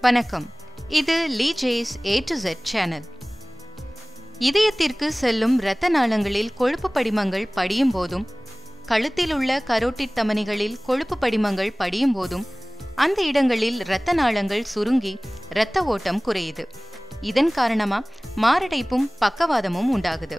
வணக்கம். இது லீஜேஸ் ஏ டு ஜெட் சேனல். இதயத்திற்கு செல்லும் இரத்த நாளங்களில் கொழுப்பு படிமங்கள் படியும் போதும் கழுத்தில் உள்ள கரோட்டிட் தமனிகளில் கொழுப்பு படிமங்கள் படியும் போதும் அந்த இடங்களில் இரத்த நாளங்கள் சுருங்கி இரத்த ஓட்டம் குறையுது. இதன் காரணமா மாரடைப்பும் பக்கவாதமும் உண்டாகுது.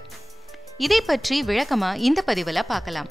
இதை பற்றி விளக்கமா இந்த பதிவில் பார்க்கலாம்.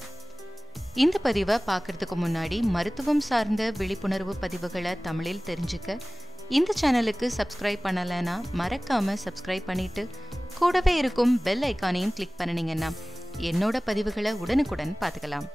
இந்த பதிவை பார்க்கறதுக்கு முன்னாடி மருத்துவம் சார்ந்த விழிப்புணர்வு பதிவுகளை தமிழில் தெரிஞ்சுக்க இந்த சேனலுக்கு சப்ஸ்கிரைப் பண்ணலைன்னா மறக்காமல் சப்ஸ்கிரைப் பண்ணிட்டு கூடவே இருக்கும் பெல் ஐக்கானையும் கிளிக் பண்ணினீங்கன்னா என்னோட பதிவுகளை உடனுக்குடன் பார்த்துக்கலாம்.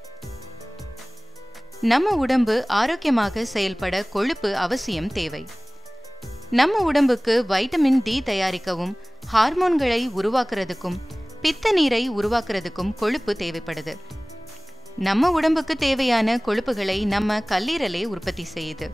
நம்ம உடம்பு ஆரோக்கியமாக செயல்பட கொழுப்பு அவசியம் தேவை. நம்ம உடம்புக்கு வைட்டமின் டி தயாரிக்கவும் ஹார்மோன்களை உருவாக்குறதுக்கும் பித்த நீரை உருவாக்குறதுக்கும் கொழுப்பு தேவைப்படுது. நம்ம உடம்புக்கு தேவையான கொழுப்புகளை நம்ம கல்லீரலே உற்பத்தி செய்யுது.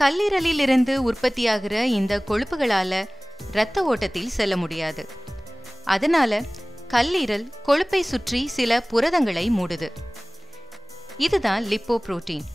கல்லீரலிலிருந்து உற்பத்தியாகிற இந்த கொழுப்புகளால இரத்த ஓட்டத்தில் செல்ல முடியாது. அதனால கல்லீரல் கொழுப்பை சுற்றி சில புரதங்களை மூடுது. இதுதான் லிப்போ புரோட்டீன்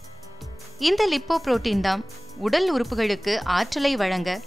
இந்த லிப்போ புரோட்டீன் தான் உடல் உறுப்புகளுக்கு ஆற்றலை வழங்க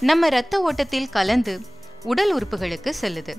நம்ம இரத்த ஓட்டத்தில் கலந்து உடல் உறுப்புகளுக்கு செல்லுது.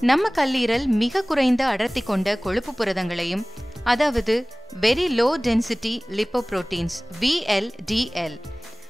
நம்ம கல்லீரல் மிக குறைந்த அடர்த்தி கொண்ட கொழுப்பு புரதங்களையும் அதாவது very low density lipoproteins VLDL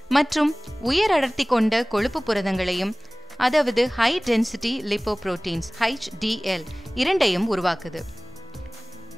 மற்றும் உயர் அடர்த்தி கொண்ட கொழுப்பு புரதங்களையும் அதாவது ஹை டென்சிட்டி லிப்போப்ரோட்டீன்ஸ் ஹைச்டிஎல் இரண்டையும் உருவாக்குது.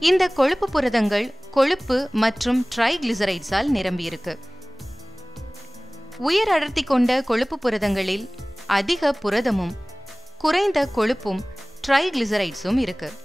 இந்த கொழுப்பு புரதங்கள் கொழுப்பு மற்றும் ட்ரைகிளிசரைட்ஸால் நிரம்பியிருக்கு. உயர் அடர்த்தி கொண்ட கொழுப்பு புரதங்களில் அதிக புரதமும் குறைந்த கொழுப்பும் ட்ரைகிளிசரைட்ஸும் இருக்குது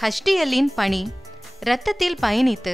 ஹஷ்டியலின் பணி. இரத்தத்தில் பயணித்து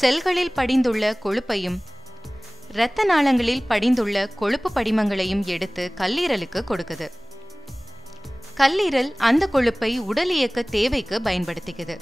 செல்களில் படிந்துள்ள கொழுப்பையும் இரத்த நாளங்களில் படிந்துள்ள கொழுப்பு படிமங்களையும் எடுத்து கல்லீரலுக்கு கொடுக்குது. கல்லீரல் அந்த கொழுப்பை உடல் இயக்க தேவைக்கு பயன்படுத்திக்குது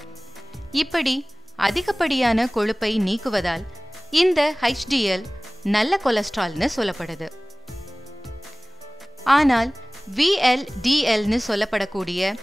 இப்படி அதிகப்படியான கொழுப்பை நீக்குவதால் இந்த ஹெச்டிஎல் நல்ல கொலஸ்ட்ரால்னு சொல்லப்படுது. ஆனால் விஎல்டிஎல்னு சொல்லப்படக்கூடிய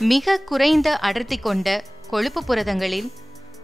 மிக குறைந்த அடர்த்தி கொண்ட கொழுப்பு புரதங்களில்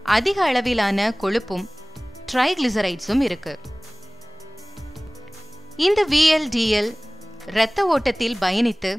அதிக அளவிலான கொழுப்பும் ட்ரைக்ளிசரைட்ஸும் இருக்கு. இந்த விஎல்டிஎல் இரத்த ஓட்டத்தில் பயணித்து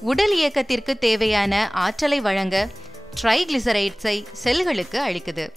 உடல் இயக்கத்திற்கு தேவையான ஆற்றலை வழங்க ட்ரைக்ளிசரைட்ஸை செல்களுக்கு அளிக்குது.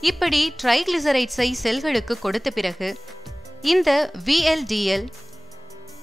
இப்படி ட்ரைக்ளிசரைட்ஸை செல்களுக்கு கொடுத்த பிறகு இந்த விஎல்டிஎல்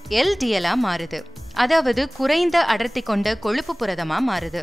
எல்டிஎலா மாறுது. அதாவது குறைந்த அடர்த்தி கொண்ட கொழுப்பு புரதமாக மாறுது.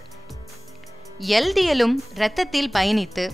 எல்டிஎலும் இரத்தத்தில் பயணித்து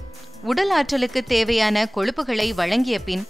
உடல் ஆற்றலுக்கு தேவையான கொழுப்புகளை வழங்கிய பின்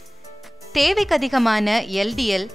தேவைக்கதிகமான எல்டிஎல்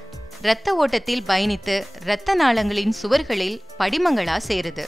இரத்த ஓட்டத்தில் பயணித்து இரத்த நாளங்களின் சுவர்களில் படிமங்களா சேருது.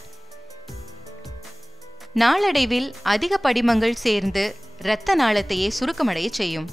நாளடைவில் அதிக படிமங்கள் சேர்ந்து இரத்த நாளத்தையே சுருக்கமடைய செய்யும்.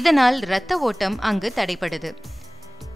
இதனால் இரத்த ஓட்டம் அங்கு தடைப்படுது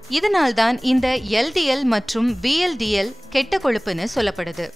இதனால்தான் இந்த எல்டிஎல் மற்றும் விஎல்டிஎல் கெட்ட கொழுப்புன்னு சொல்லப்படுது.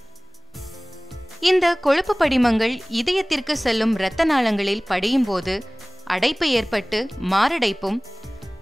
இந்த கொழுப்பு படிமங்கள் இதயத்திற்கு செல்லும் இரத்த நாளங்களில் படியும் போது அடைப்பு ஏற்பட்டு மாரடைப்பும்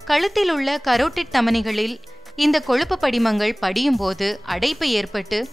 கழுத்தில் உள்ள கரோட்டிட் தமனிகளில் இந்த கொழுப்பு படிமங்கள் படியும் போது அடைப்பு ஏற்பட்டு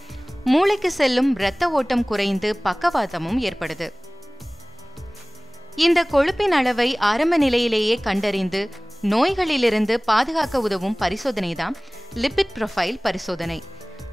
மூளைக்கு செல்லும் இரத்த ஓட்டம் குறைந்து பக்கவாதமும் ஏற்படுது. இந்த கொழுப்பின் அளவை ஆரம்ப நிலையிலேயே கண்டறிந்து நோய்களிலிருந்து பாதுகாக்க உதவும் பரிசோதனை தான் லிபிட் ப்ரொஃபைல் பரிசோதனை.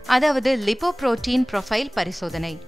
அதாவது லிப்போப்ரோட்டீன் ப்ரொஃபைல் பரிசோதனை.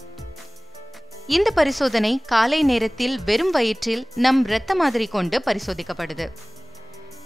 இந்த பரிசோதனை காலை நேரத்தில் வெறும் வயிற்றில் நம் இரத்த மாதிரி கொண்டு பரிசோதிக்கப்படுது.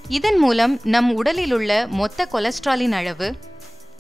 இதன் மூலம் நம் உடலில் உள்ள மொத்த கொலஸ்ட்ராலின் அளவு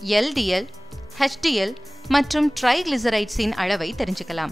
எல்டிஎல் ஹெச்டிஎல் மற்றும் ட்ரைகிளிசரைட்ஸின் அளவை தெரிஞ்சுக்கலாம்.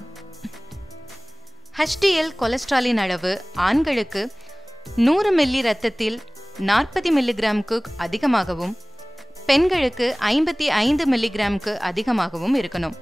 ஹெச்டிஎல் கொலஸ்ட்ராலின் அளவு ஆண்களுக்கு நூறு மில்லி ரத்தத்தில் நாற்பது மில்லிகிராம்க்கு அதிகமாகவும் பெண்களுக்கு ஐம்பத்தி ஐந்து மில்லிகிராம்க்கு அதிகமாகவும் இருக்கணும்.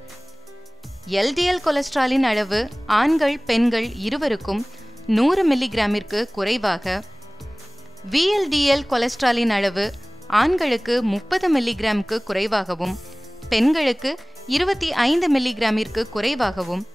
எல்டிஎல் கொலஸ்ட்ராலின் அளவு ஆண்கள் பெண்கள் இருவருக்கும் நூறு மில்லிகிராமிற்கு குறைவாக விஎல்டிஎல் கொலஸ்ட்ராலின் அளவு ஆண்களுக்கு முப்பது மில்லிகிராமுக்கு குறைவாகவும் பெண்களுக்கு இருபத்தி ஐந்து மில்லிகிராமிற்கு குறைவாகவும்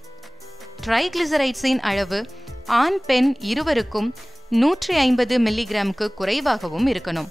ட்ரைகிளிசரைட்ஸின் அளவு ஆண் பெண் இருவருக்கும் நூற்றி ஐம்பது மில்லிகிராமுக்கு குறைவாகவும் இருக்கணும்.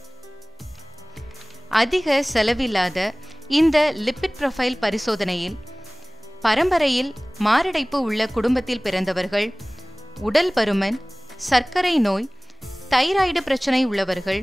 அதிக செலவில்லாத இந்த லிப்பிட் ப்ரொஃபைல் பரிசோதனையில் பரம்பரையில் மாரடைப்பு உள்ள குடும்பத்தில் பிறந்தவர்கள் உடல் பருமன் சர்க்கரை நோய் தைராய்டு பிரச்சனை உள்ளவர்கள்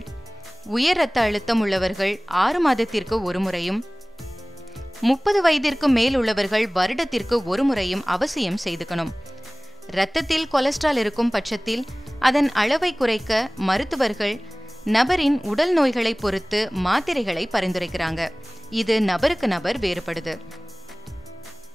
உயர் இரத்த அழுத்தம் உள்ளவர்கள் ஆறு மாதத்திற்கு ஒரு முறையும் முப்பது வயதிற்கு மேல் உள்ளவர்கள் வருடத்திற்கு ஒரு முறையும் அவசியம் செய்துக்கணும். இரத்தத்தில் கொலஸ்ட்ரால் இருக்கும் பட்சத்தில் அதன் அளவை குறைக்க மருத்துவர்கள் நபரின் உடல் நோய்களை பொறுத்து மாத்திரைகளை பரிந்துரைக்கிறாங்க. இது நபருக்கு நபர் வேறுபடுது.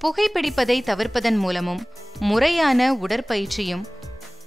புகைப்பிடிப்பதை தவிர்ப்பதன் மூலமும் முறையான உடற்பயிற்சியும்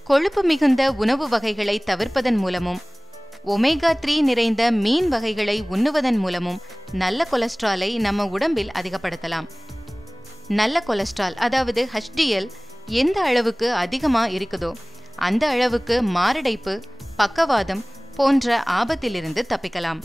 கொழுப்பு மிகுந்த உணவு வகைகளை தவிர்ப்பதன் மூலமும் ஒமேகா த்ரீ நிறைந்த மீன் வகைகளை உண்ணுவதன் மூலமும் நல்ல கொலஸ்ட்ராலை நம்ம உடம்பில் அதிகப்படுத்தலாம். நல்ல கொலஸ்ட்ரால் அதாவது ஹெச்டிஎல் எந்த அளவுக்கு அதிகமாக இருக்குதோ அந்த அளவுக்கு மாரடைப்பு பக்கவாதம் போன்ற ஆபத்திலிருந்து தப்பிக்கலாம்.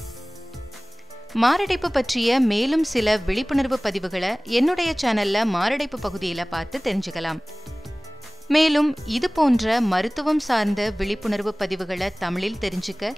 மாரடைப்பு பற்றிய மேலும் சில விழிப்புணர்வு பதிவுகளை என்னுடைய சேனல்ல மாரடைப்பு பகுதியில் பார்த்து தெரிஞ்சுக்கலாம். மேலும் இது போன்ற மருத்துவம் சார்ந்த விழிப்புணர்வு பதிவுகளை தமிழில் தெரிஞ்சுக்க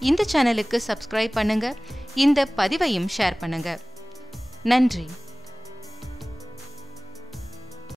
இந்த சேனலுக்கு சப்ஸ்கிரைப் பண்ணுங்க இந்த பதிவையும் ஷேர் பண்ணுங்க. நன்றி.